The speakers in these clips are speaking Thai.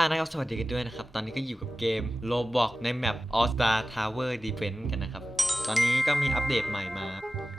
อ่านะครับสวัสดีกันด้วยนะครับ ตอนนี้ก็อยู่กับเกม Roblox ในแมป All Star Tower Defense กันนะครับ ตอนนี้ก็มีอัปเดตใหม่มา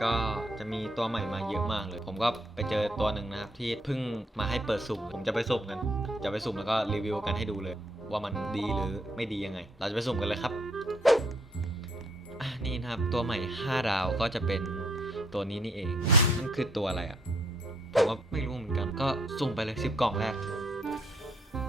ก็จะมีตัวใหม่มาเยอะมากเลย ผมก็ไปเจอตัวหนึ่งนะครับ ที่เพิ่งมาให้เปิดสุ่มผมจะไปสุ่มกัน จะไปสุ่มแล้วก็รีวิวกันให้ดูเลย ว่ามันดีหรือไม่ดียังไง เราจะไปสุ่มกันเลยครับอะนี่นะครับตัวใหม่ 5 ดาวก็จะเป็นตัวนี้นี่เอง มันคือตัวอะไรอะผมก็ไม่รู้เหมือนกันก็สุ่มไปเลย10กล่องแรก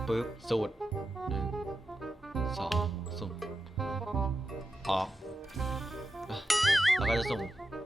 ปึ๊บสูตรหนึ่งสองสุ่มออกเราก็จะสุ่ม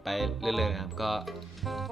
ไปเรื่อยๆนะครับ ก็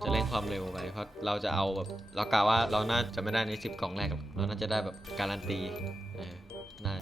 จะเร่งความเร็วไปเพราะเราจะเอาแบบเรากะว่าเราน่าจะไม่ได้ใน 10 กล่องแรกหรอกเราน่าจะได้แบบการันตีเออน่า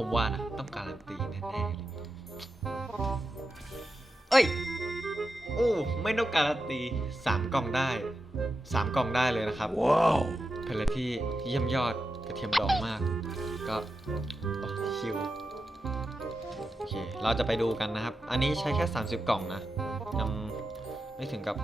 ผมว่านะต้องการันตีแน่ๆเลยเอ้ยโอ้ไม่ต้องการันตี3กล่องได้3กล่องได้เลยนะครับว้าวเป็นอะไรที่เยี่ยมยอดกระเทียมดองมาก ก็โอ้ชิวโอเคเราจะไปดูกันนะครับ อันนี้ใช้แค่ 30 กล่องนะยังไม่ถึงกับ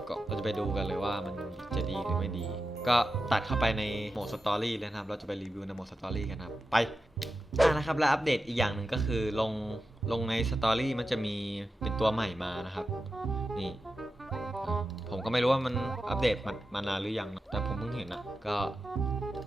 50 กล่องเราจะไปดูกันเลยว่ามันจะดีหรือไม่ดี ก็ตัดเข้าไปในโหมดสตอรี่เลยนะครับ เราจะไปรีวิวในโหมดสตอรี่กันนะครับ ไป อ่านะครับและอัปเดตอีกอย่างหนึ่งก็คือลงลงในสตอรี่มันจะมีเป็นตัวใหม่มานะครับนี่ผมก็ไม่รู้ว่ามันอัปเดตมามานานหรือยังนะแต่ผมเพิ่งเห็นนะก็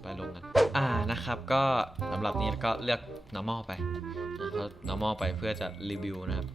ไปลงกัน อ่านะครับ ก็สำหรับนี้ก็เลือก normal ไปนะเพราะ normal ไปเพื่อจะรีวิวนะครับ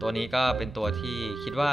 ตัวนี้ก็เป็นตัวที่คิดว่า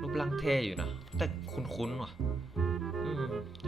รูปร่างเท่อยู่นะ แต่คุ้นๆว่ะ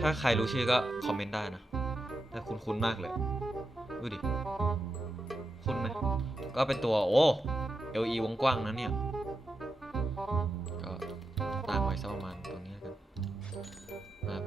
ถ้าใครรู้ชื่อก็คอมเมนต์ได้นะแต่คุ้นๆมากเลย ดูดิ คุ้นไหมก็เป็นตัวโอ้ LE วงกว้างนะเนี่ย ก็ตั้งไว้สักประมาณตรงนี้แล้วกันนะครับ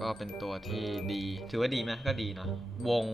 ก็เป็นตัวที่ดี ถือว่าดีไหมก็ดีนะ วง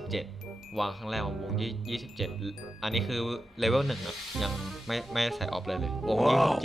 27 วางข้างแรกวงยี่27 อันนี้คือเลเวลหนึ่งนะยังไม่ไม่ใส่ออฟเลยเลย วง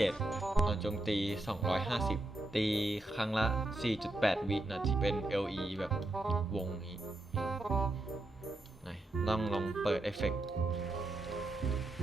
27 ตอนโจมตี 250 ตีครั้งละ 4.8 วินาทีเป็น LE แบบวงนี้ไหนต้องลองเปิดเอฟเฟกต์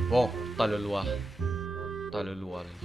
โว้ต่อยรัวๆต่อยรัวๆเลย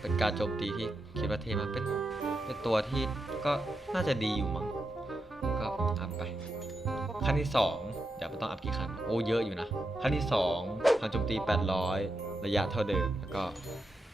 เป็นการโจมตีที่คิดว่าเทมาเป็นเป็นตัวที่ก็น่าจะดีอยู่มั้งก็อัพไป ขั้นที่2เดี๋ยวไม่ต้องอัพกี่ขั้นโอ้เยอะอยู่นะ ขั้นที่2พันโจมตี 800 ระยะเท่าเดิมแล้วก็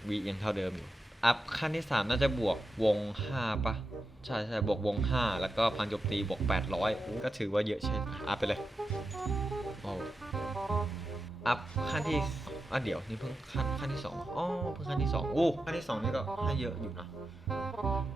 วียังเท่าเดิมอยู่อัพขั้นที่ 3 น่าจะบวกวง 5ปะใช่ใช่บวกวง 5 แล้วก็พันโจมตีบวก 800 ก็ถือว่าเยอะใช่อัพไปเลยโอ้อัพขั้นที่อะเดี๋ยวนี่เพิ่งขั้นขั้นที่สองอ๋อเพิ่งขั้นที่สองโอ้ขั้นที่สองนี่ก็ให้เยอะอยู่นะ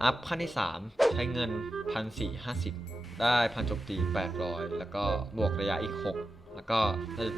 อัพขั้นที่สามใช้เงินพันสี่ห้าสิบได้พันโจมตีแปดร้อยแล้วก็บวกระยะอีกหกแล้วก็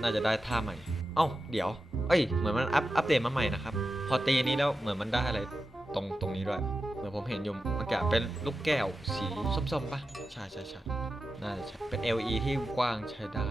น่าจะได้ท่าใหม่เอ้าเดี๋ยว เอ้ย เหมือนมันอัพอัปเดตมาใหม่นะครับ พอตีนี้แล้วเหมือนมันได้อะไรตรงตรงนี้ด้วย เหมือนผมเห็นยู่เมื่อกี้เป็นลูกแก้วสีส้มๆปะใช่ใช่ใช่น่าจะใช่เป็น LE ที่กว้างใช้ได้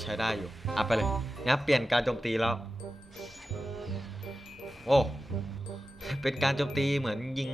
ใช้ได้อยู่อัพไปเลยงั้นเปลี่ยนการโจมตีแล้ว โอ้เป็นการโจมตีเหมือนยิง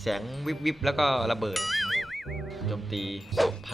แสงวิบวิบแล้วก็ระเบิดโจมตี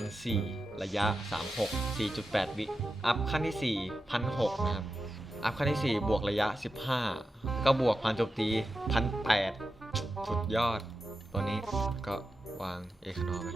2,004 ระยะ 36 4.8 วิ อัพขั้นที่ 4 1,600นะครับ อัพขั้นที่ 4 บวกระยะ 15 ก็บวกพันโจมตี1,800สุดยอด ตัวนี้ก็วางเอคานอไป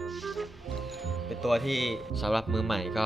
เป็นตัวที่สำหรับมือใหม่ก็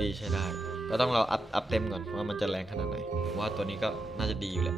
ดีใช้ได้ ก็ต้องเราอัพอัพเต็มก่อนว่ามันจะแรงขนาดไหนว่าตัวนี้ก็น่าจะดีอยู่แหละ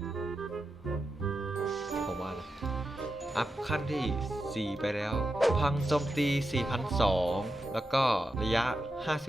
อัพขั้นที่ 4 ไปแล้ว พังโจมตี 4,002 แล้วก็ระยะ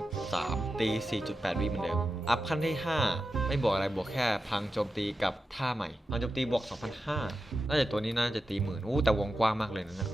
53 ตี 4.8 วิเหมือนเดิม อัพขั้นที่ 5 ไม่บวกอะไรบวกแค่พังโจมตีกับท่าใหม่ พังโจมตีบวก 2,500 น่าจะตัวนี้น่าจะตีหมื่นอู้แต่วงกว้างมากเลยนะเนี่ย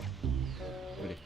ดูดิ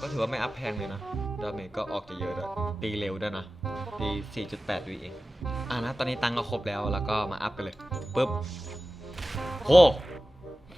ก็ถือว่าไม่อัพแพงเลยนะ ดาเมจก็ออกจะเยอะด้วยตีเร็วด้วยนะ ตี 4.8 วิเอง อะนะ ตอนนี้ตังก็ครบแล้ว แล้วก็มาอัพกันเลยปึ๊บโห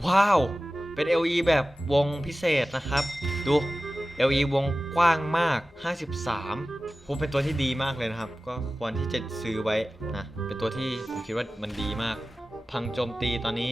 ว้าว เป็น LE แบบวงพิเศษนะครับ ดู LE วงกว้างมาก 53ผมเป็นตัวที่ดีมากเลยนะครับ ก็ควรที่จะซื้อไว้นะ เป็นตัวที่ผมคิดว่ามันดีมาก พังโจมตีตอนนี้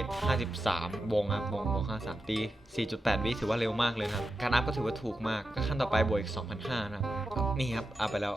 6,753 วงครับวงวง53ตี 4.8 วิถือว่าเร็วมากเลยครับ การอัพก็ถือว่าถูกมาก ก็ขั้นต่อไปบวกอีก 2,500นะครับ นี่ครับอัพไปแล้ว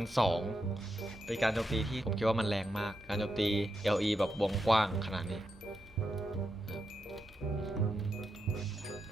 9,200เป็นการโจมตีที่ผมคิดว่ามันแรงมาก การโจมตี LE แบบวงกว้างขนาดนี้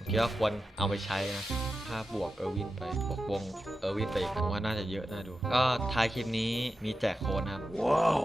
คิดว่าควรเอาไปใช้นะถ้าบวกเออร์วินไปบวกวงเออร์วินไปอีกผมว่าน่าจะเยอะน่าดู ก็ท้ายคลิปนี้มีแจกโค้ดนะครับ ว้าว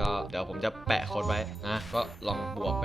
ก็เดี๋ยวผมจะแปะโค้ดไว้นะ ก็ลองบวกไป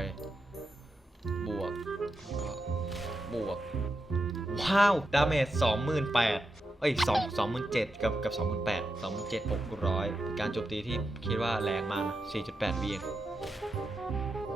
บวกก็บวก ว้าว ดาเมจสองหมื่นแปดเอ้ยสองสองหมื่นเจ็ดกับกับสองหมื่นแปดสองหมื่นเจ็ดหกร้อยการโจมตีที่คิดว่าแรงมากนะสี่จุดแปดวีเองโอ้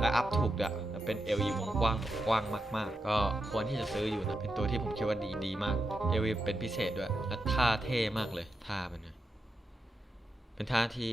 และอัพถูกด้วย เป็น LE วงกว้างกว้างมากๆ ก็ควรที่จะซื้ออยู่นะ เป็นตัวที่ผมคิดว่าดีดีมาก LE เป็นพิเศษด้วย และท่าเท่มากเลย ท่ามันนะเป็นท่าที่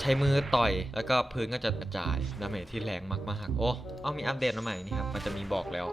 ใช้มือต่อย แล้วก็พื้นก็จะกระจายดาเมจที่แรงมากๆ โอ้ เอามีอัปเดตมาใหม่นี่ครับ มันจะมีบอกแล้ว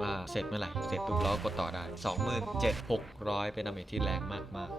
ว่าเสร็จเมื่อไหร่ เสร็จปุ๊บเรากดต่อได้ 27,600 เป็นดาเมจที่แรงมาก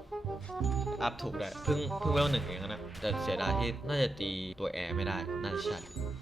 ๆ อัพถูกเลยเพิ่งเพิ่งเวลหนึ่งเองนะแต่เสียดายที่น่าจะตีตัวแอร์ไม่ได้ น่าจะใช่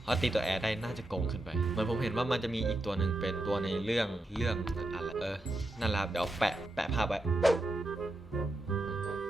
พราะตีตัวแอร์ได้น่าจะโกงขึ้นไปเหมือนผมเห็นว่ามันจะมีอีกตัวหนึ่งเป็นตัวในเรื่องเรื่องอะไรเออนั่นแหละครับเดี๋ยวแปะแปะภาพไว้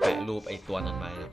แปะรูปไอ้ตัวนั้นไว้นะ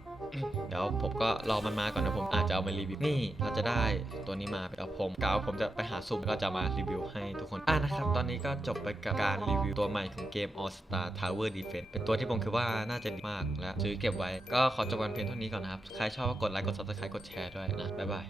เดี๋ยวผมก็รอมันมาก่อนนะผมอาจจะเอามารีวิวนี่เราจะได้ตัวนี้มาเดี๋ยวผมกาวผมจะไปหาสุ่มก็จะมารีวิวให้ทุกคนอ่านะครับ ตอนนี้ก็จบไปกับการรีวิวตัวใหม่ของเกม All Star Tower Defense เป็นตัวที่ผมคิดว่าน่าจะดีมากและซื้อเก็บไว้ก็ขอจบกันเพียงเท่านี้ก่อนนะครับ ใครชอบก็กดไลค์กด subscribe กดแชร์ด้วยนะ บ๊ายบาย